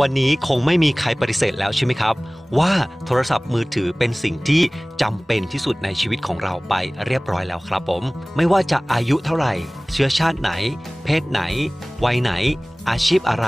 วันนี้คงไม่มีใครปฏิเสธแล้วใช่ไหมครับ ว่าโทรศัพท์มือถือเป็นสิ่งที่จำเป็นที่สุดในชีวิตของเราไปเรียบร้อยแล้วครับผม ไม่ว่าจะอายุเท่าไหร่ เชื้อชาติไหน เพศไหน วัยไหน อาชีพอะไร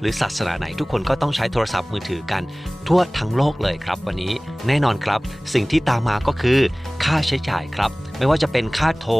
หรือศาสนาไหนทุกคนก็ต้องใช้โทรศัพท์มือถือกัน ทั่วทั้งโลกเลยครับ วันนี้แน่นอนครับ สิ่งที่ตามมาก็คือ ค่าใช้จ่ายครับ ไม่ว่าจะเป็นค่าโทร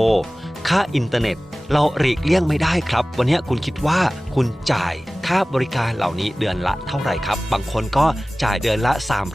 ค่าอินเทอร์เน็ต เราหลีกเลี่ยงไม่ได้ครับ วันนี้คุณคิดว่าคุณจ่าย ค่าบริการเหล่านี้เดือนละเท่าไหร่ครับ บางคนก็จ่ายเดือนละ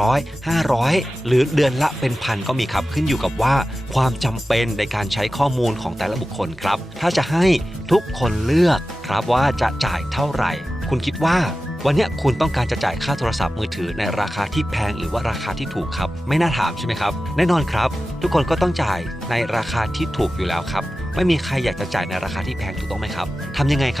300 500 หรือเดือนละเป็นพันก็มีครับขึ้นอยู่กับว่า ความจำเป็นในการใช้ข้อมูลของแต่ละบุคคลครับ ถ้าจะให้ทุกคนเลือกครับว่าจะจ่ายเท่าไหร่ คุณคิดว่าวันนี้คุณต้องการจะจ่ายค่าโทรศัพท์มือถือในราคาที่แพงหรือว่าราคาที่ถูกครับ ไม่น่าถามใช่ไหมครับ แน่นอนครับ ทุกคนก็ต้องจ่ายในราคาที่ถูกอยู่แล้วครับ ไม่มีใครอยากจะจ่ายในราคาที่แพงถูกต้องไหมครับทำยังไงค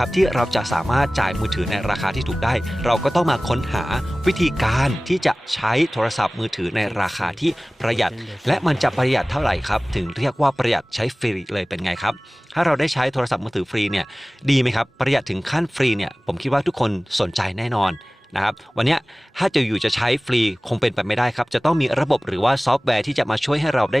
รับที่เราจะสามารถจ่ายมือถือในราคาที่ถูกได้ เราก็ต้องมาค้นหาวิธีการที่จะใช้โทรศัพท์มือถือในราคาที่ประหยัด และมันจะประหยัดเท่าไหร่ครับ ถึงเรียกว่าประหยัดใช้ฟรีเลยเป็นไงครับ ถ้าเราได้ใช้โทรศัพท์มือถือฟรีเนี่ยดีไหมครับประหยัดถึงขั้นฟรีเนี่ยผมคิดว่าทุกคนสนใจแน่นอน นะครับวันนี้ถ้าจะอยู่จะใช้ฟรีคงเป็นไปไม่ได้ครับ จะต้องมีระบบหรือว่าซอฟต์แวร์ที่จะมาช่วยให้เราได้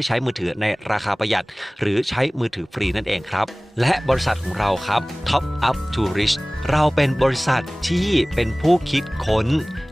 ใช้มือถือในราคาประหยัด หรือใช้มือถือฟรีนั่นเองครับ และบริษัทของเราครับ Top Up to Rich เราเป็นบริษัทที่เป็นผู้คิดค้น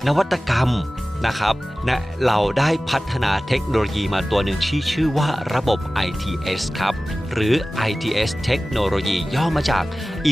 นวัตกรรมนะครับ และเราได้พัฒนาเทคโนโลยีมาตัวหนึ่งที่ชื่อว่าระบบ ITS ครับ หรือ ITS เทคโนโลยีย่อมาจาก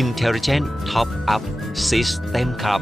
Intelligent Top Up System ครับ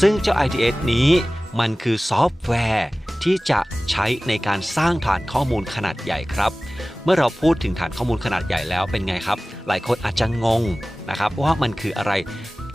ซึ่งเจ้า ITS นี้มันคือซอฟต์แวร์ที่จะใช้ในการสร้างฐานข้อมูลขนาดใหญ่ครับ เมื่อเราพูดถึงฐานข้อมูลขนาดใหญ่แล้วเป็นไงครับ หลายคนอาจจะงงนะครับว่ามันคืออะไร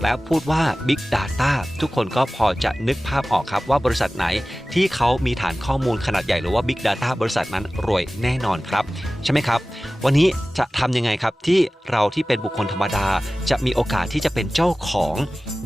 แล้วพูดว่า Big Data ทุกคนก็พอจะนึกภาพออกครับว่าบริษัทไหนที่เขามีฐานข้อมูลขนาดใหญ่หรือว่า Big Data บริษัทนั้นรวยแน่นอนครับ ใช่ไหมครับ วันนี้จะทำยังไงครับที่เราที่เป็นบุคคลธรรมดา จะมีโอกาสที่จะเป็นเจ้าของ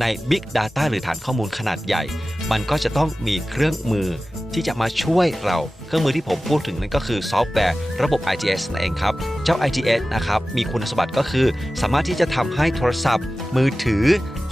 ใน Big Data หรือฐานข้อมูลขนาดใหญ่ มันก็จะต้องมีเครื่องมือที่จะมาช่วยเรา เครื่องมือที่ผมพูดถึงนั่นก็คือซอฟต์แวร์ระบบ IGS นั่นเองครับ เจ้า IGS นะครับมีคุณสมบัติก็คือ สามารถที่จะทำให้โทรศัพท์ มือถือ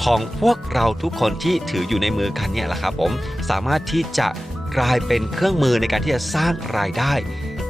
ของพวกเราทุกคนที่ถืออยู่ในมือกันเนี่ยแหละครับผมสามารถที่จะกลายเป็นเครื่องมือในการที่จะสร้างรายได้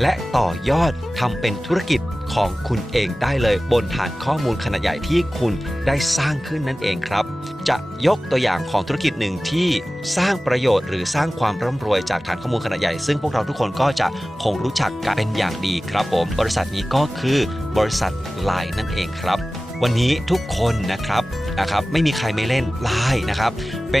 และต่อยอดทำเป็นธุรกิจของคุณเองได้เลยบนฐานข้อมูลขนาดใหญ่ที่คุณได้สร้างขึ้นนั่นเองครับ จะยกตัวอย่างของธุรกิจหนึ่งที่สร้างประโยชน์หรือสร้างความร่ำรวยจากฐานข้อมูลขนาดใหญ่ ซึ่งพวกเราทุกคนก็จะคงรู้จักกันเป็นอย่างดีครับผม บริษัทนี้ก็คือบริษัท Line นั่นเองครับวันนี้ทุกคนนะครับนะครับ ไม่มีใครไม่เล่น Line นะครับ เป็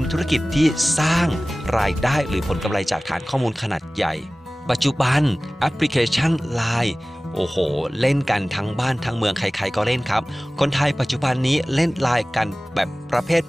นธุรกิจที่สร้างรายได้หรือผลกำไรจากฐานข้อมูลขนาดใหญ่ ปัจจุบันแอปพลิเคชัน Line โอ้โห เล่นกันทั้งบ้านทั้งเมืองใครๆก็เล่นครับ คนไทยปัจจุบันนี้เล่น Line กันแบบประเภท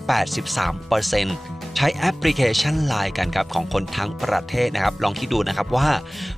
83%ใช้แอปพลิเคชัน Line กันครับของคนทั้งประเทศนะครับ ลองคิดดูนะครับว่า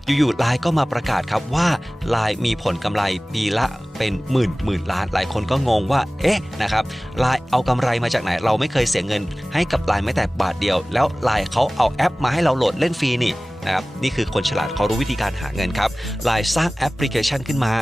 อยู่ๆ Line ก็มาประกาศครับว่า Line มีผลกำไรปีละเป็นหมื่นหมื่นล้านหลายคนก็งงว่า เอ๊ะนะครับ Line เอากำไรมาจากไหน เราไม่เคยเสียเงินให้กับ Line แม้แต่บาทเดียว แล้ว Line เขาเอาแอปมาให้เราโหลดเล่นฟรีนี่ นะครับนี่คือคนฉลาดเขารู้วิธีการหาเงินครับ Line สร้างแอปพลิเคชันขึ้นมา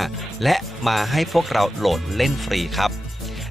และมาให้พวกเราโหลดเล่นฟรีครับ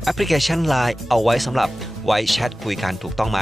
แอปพลิเคชัน Line เอาไว้สำหรับไว้แชทคุยกันถูกต้องไหม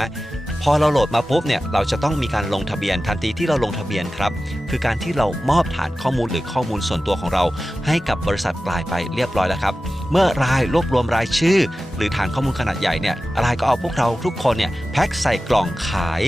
พอเราโหลดมาปุ๊บเนี่ยเราจะต้องมีการลงทะเบียนทันทีที่เราลงทะเบียนครับ คือการที่เรามอบฐานข้อมูลหรือข้อมูลส่วนตัวของเรา ให้กับบริษัทปลายไปเรียบร้อยแล้วครับ เมื่อรายรวบรวมรายชื่อ หรือฐานข้อมูลขนาดใหญ่เนี่ยรายก็เอาพวกเราทุกคนเนี่ยแพ็คใส่กล่องขาย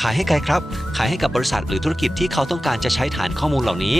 ขายให้ใครครับ ขายให้กับบริษัทหรือธุรกิจที่เขาต้องการจะใช้ฐานข้อมูลเหล่านี้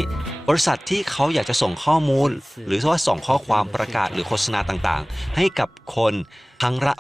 บริษัทที่เขาอยากจะส่งข้อมูล หรือว่าส่งข้อความประกาศหรือโฆษณาต่างๆ ให้กับคนทั้งละ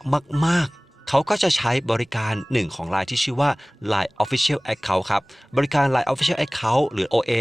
มาก ๆเขาก็จะใช้บริการหนึ่งของ Line ที่ชื่อว่า Line Official Account ครับ บริการ Line Official Account หรือ OA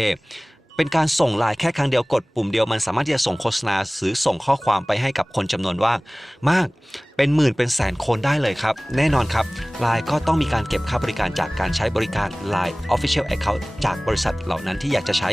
เป็นการส่งไลน์แค่ครั้งเดียวกดปุ่มเดียวมันสามารถที่จะส่งโฆษณาหรือส่งข้อความไปให้กับคนจำนวนว่างมาก เป็นหมื่นเป็นแสนคนได้เลยครับ แน่นอนครับ Line ก็ต้องมีการเก็บค่าบริการจากการใช้บริการ Line Official Account จากบริษัทเหล่านั้นที่อยากจะใช้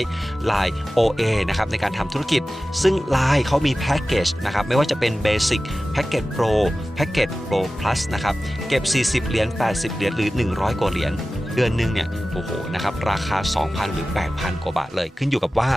Line OA นะครับในการทำธุรกิจ ซึ่ง Line เขามีแพ็กเกจนะครับไม่ว่าจะเป็น Basic แพ็กเกจ Pro แพ็กเกจ Pro Plus นะครับเก็บ 40 เหรียญ 80 เหรียญหรือ 100 กว่าเหรียญ เดือนหนึ่งเนี่ยโอ้โหนะครับราคา 2,000 หรือ 8,000 กว่าบาทเลย ขึ้นอยู่กับว่า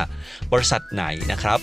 บริษัทไหนนะครับ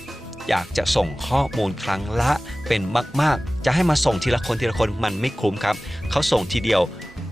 อยากจะส่งข้อมูลครั้งละเป็นมากๆ จะให้มาส่งทีละคนทีละคนมันไม่คุ้มครับ เขาส่งทีเดียว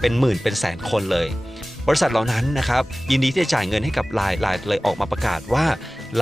เป็นหมื่นเป็นแสนคนเลย บริษัทเหล่านั้นนะครับยินดีที่จะจ่ายเงินให้กับ Line Line เลยออกมาประกาศว่า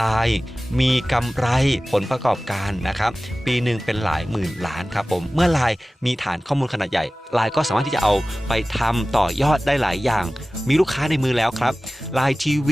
Line มีกำไรผลประกอบการนะครับปีหนึ่งเป็นหลายหมื่นล้านครับผมเมื่อ Line มีฐานข้อมูลขนาดใหญ่ Line ก็สามารถที่จะเอาไปทำต่อยอดได้หลายอย่าง มีลูกค้าในมือแล้วครับ Line TV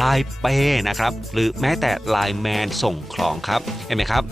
Line Pay นะครับหรือแม้แต่ Line Man ส่งของครับเห็นไหมครับ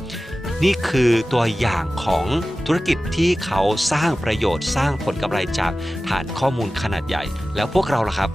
นี่คือตัวอย่างของธุรกิจที่เขาสร้างประโยชน์สร้างผลกำไรจากฐานข้อมูลขนาดใหญ่ แล้วพวกเราล่ะครับ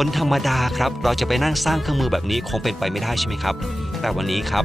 คนธรรมดาครับ เราจะไปนั่งสร้างเครื่องมือแบบนี้คงเป็นไปไม่ได้ใช่ไหมครับ แต่วันนี้ครับ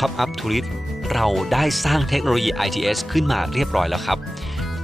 Top Up Tourist เราได้สร้างเทคโนโลยี ITS ขึ้นมาเรียบร้อยแล้วครับ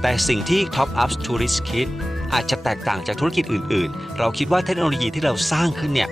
แต่สิ่งที่ Top Up Tourist คิดอาจจะแตกต่างจากธุรกิจอื่น ๆ เราคิดว่าเทคโนโลยีที่เราสร้างขึ้นเนี่ย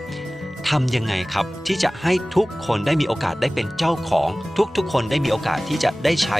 ทำยังไงครับ ที่จะให้ทุกคนได้มีโอกาสได้เป็นเจ้าของ ทุกๆ คนได้มีโอกาสที่จะได้ใช้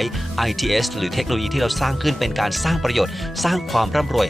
ITS หรือเทคโนโลยีที่เราสร้างขึ้นเป็นการสร้างประโยชน์ สร้างความร่ำรวย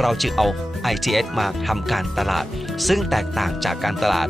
เราจึงเอา ITS มาทำการตลาด ซึ่งแตกต่างจากการตลาด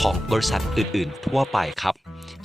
ของบริษัทอื่น ๆ ทั่วไปครับ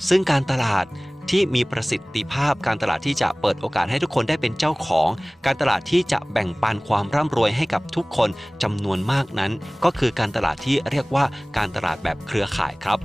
ซึ่งการตลาดที่มีประสิทธิภาพการตลาดที่จะเปิดโอกาสให้ทุกคนได้เป็นเจ้าของ การตลาดที่จะแบ่งปันความร่ำรวยให้กับทุกคนจำนวนมากนั้น ก็คือการตลาดที่เรียกว่าการตลาดแบบเครือข่ายครับ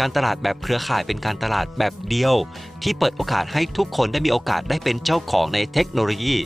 การตลาดแบบเครือข่ายเป็นการตลาดแบบเดียว ที่เปิดโอกาสให้ทุกคนได้มีโอกาสได้เป็นเจ้าของในเทคโนโลยี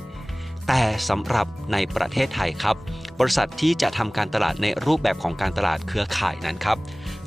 แต่สำหรับในประเทศไทยครับ บริษัทที่จะทำการตลาดในรูปแบบของการตลาดเครือข่ายนั้นครับ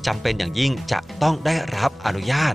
จำเป็นอย่างยิ่งจะต้องได้รับอนุญาต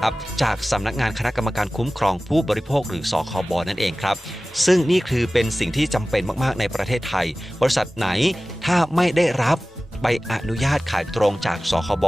ครับจากสำนักงานคณะกรรมการคุ้มครองผู้บริโภคหรือสคบนั่นเองครับ ซึ่งนี่คือเป็นสิ่งที่จำเป็นมากๆในประเทศไทย บริษัทไหนถ้าไม่ได้รับใบอนุญาตขายตรงจากสคบ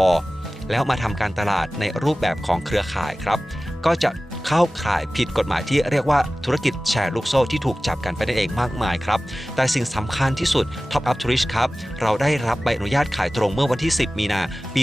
แล้วมาทำการตลาดในรูปแบบของเครือข่ายครับ ก็จะ เข้าข่ายผิดกฎหมายที่เรียกว่าธุรกิจแชร์ลูกโซ่ที่ถูกจับกันไปนั่นเองมากมายครับ แต่สิ่งสำคัญที่สุด Top Up Tourist ครับ เราได้รับใบอนุญาตขายตรงเมื่อวันที่ 10 มีนาปี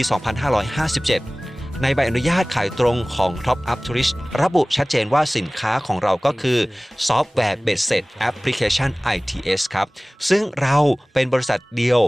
2557ในใบอนุญาตขายตรงของ Top Up Tourist ระบุชัดเจนว่าสินค้าของเราก็คือซอฟต์แวร์เบสเซ็ตแอปพลิเคชัน ITS ครับ ซึ่งเราเป็นบริษัทเดียว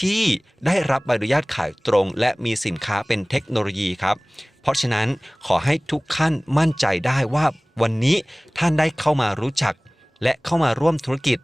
ที่ได้รับใบอนุญาตขายตรง และมีสินค้าเป็นเทคโนโลยีครับ เพราะฉะนั้นขอให้ทุกท่านมั่นใจได้ว่าวันนี้ท่านได้เข้ามารู้จัก และเข้ามาร่วมธุรกิจ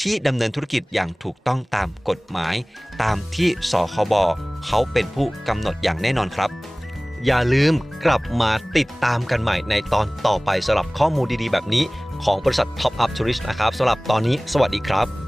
ที่ดำเนินธุรกิจอย่างถูกต้องตามกฎหมาย ตามที่สคบเขาเป็นผู้กำหนดอย่างแน่นอนครับ อย่าลืมกลับมาติดตามกันใหม่ในตอนต่อไปสำหรับข้อมูลดีๆ แบบนี้ของบริษัท Top Up Tourist นะครับสำหรับตอนนี้สวัสดีครับ